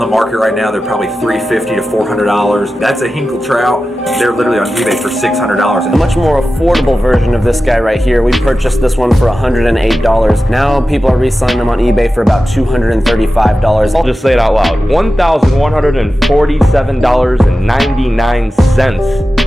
On the market right now, they're probably 350 to $400. That's a Hinkle trout. They're literally on eBay for $600. A much more affordable version of this guy right here. We purchased this one for $108. Now people are reselling them on eBay for about $235. I'll just say it out loud. $1,147.99.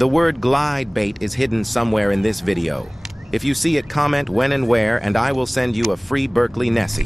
The word glide bait is hidden somewhere in this video. If you see it, comment when and where, and I will send you a free Berkley Nessie.